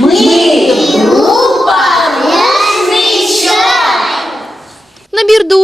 Набір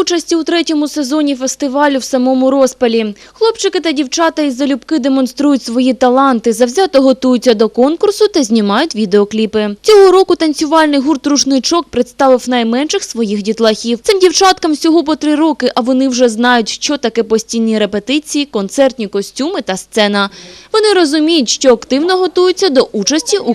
участі у третьому сезоні фестивалю в самому розпалі. Хлопчики та дівчата із залюбки демонструють свої таланти, завзято готуються до конкурсу та знімають відеокліпи. Цього року танцювальний гурт «Рушничок» представив найменших своїх дітлахів. Цим дівчаткам всього по три роки, а вони вже знають, що таке постійні репетиції, концертні костюми та сцена. Вони розуміють, що активно готуються до участі у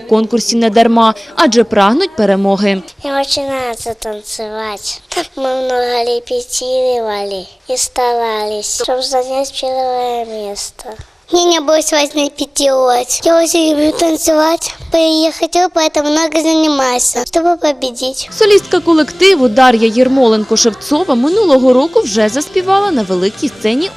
конкурсі недарма, адже прагнуть перемоги. Мне очень нравится танцевать. Мы много репетировали и старались, чтобы занять первое место. Мне не было сегодня репетировать. Я очень люблю танцевать. Я хотела поэтому много заниматься, чтобы победить. Солістка колективу Дар'я Єрмоленко-Шевцова минулого року вже заспівала на великій сцені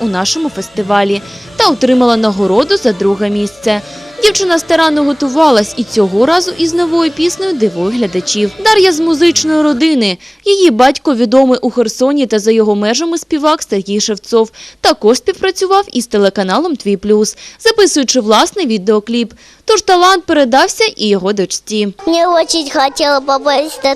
у нашому фестивалі та отримала нагороду за друге місце. Дівчина старанно готувалась і цього разу із новою піснею дивує глядачів. Дар'я з музичної родини. Її батько відомий у Херсоні та за його межами співак Сергій Шевцов. Також співпрацював із телеканалом Твій Плюс, записуючи власний відеокліп. Тож талант передався і його дочці. Мне очень хотела попасть на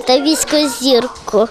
Тавийскую зирку.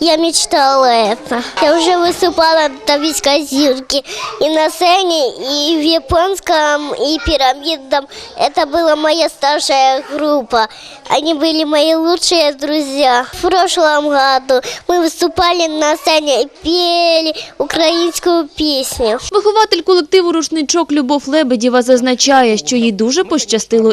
Я мечтала это. Я уже выступала на Тавийской зирке и на сцене, и в японском, и пирамидном. Это была моя старшая группа. Они были мои лучшие друзья. В прошлом году мы выступали на сцене и пели украинскую песню. Вихователь колективу «Рушничок» Любов Лебедєва зазначає, що їй дуже пощастило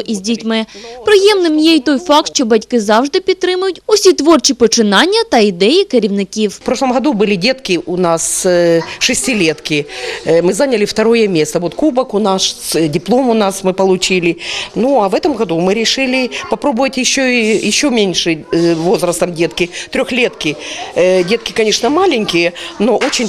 із дітьми. Приємним є й той факт, що батьки завжди підтримують усі творчі починання та ідеї керівників. В прошлом году были детки у нас э, шестилетки. Э, Мы заняли второе место. Вот кубок у нас, э, диплом у нас мы получили. Ну а в этом году мы решили попробовать еще и еще меньше э, возрастом детки, трехлетки. Э, Детки, конечно, маленькие, но очень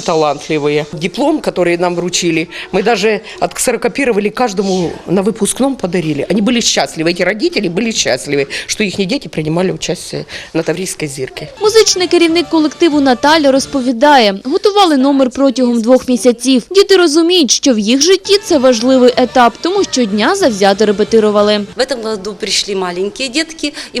талантливые. Диплом, который нам вручили, мы даже отксерокопировали каждому на выпускном подарили. Они были счастливы, эти родители были счастливы, что их дети принимали участие на Таврийской зирке. Музичний керівник колективу Наталя розповідає, готували номер протягом двох місяців. Діти розуміють, що в їх житті це важливий етап, тому щодня завзято репетирували. В этом году пришли маленькие детки, и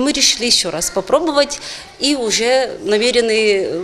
мы решили еще раз попробовать, и уже намерены э,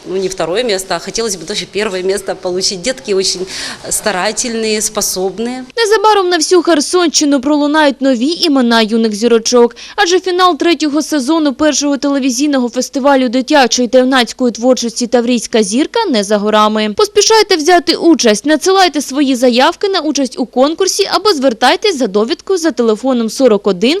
ну, не второе место, а хотелось бы даже первое место получить. Детки очень старательные, способные. Незабаром на всю Херсонщину пролунають нові імена юних зірочок, адже фінал третього сезону першого телевізійного фестивалю дитячої та юнацької творчості «Таврійська зірка» не за горами. Поспішайте взяти участь, надсилайте свої заявки на участь у конкурсі або звертайтесь за довідкою за телефоном 41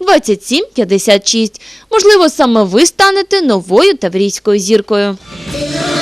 27 56. Можливо, саме ви станете новою таврійською зіркою. Amen.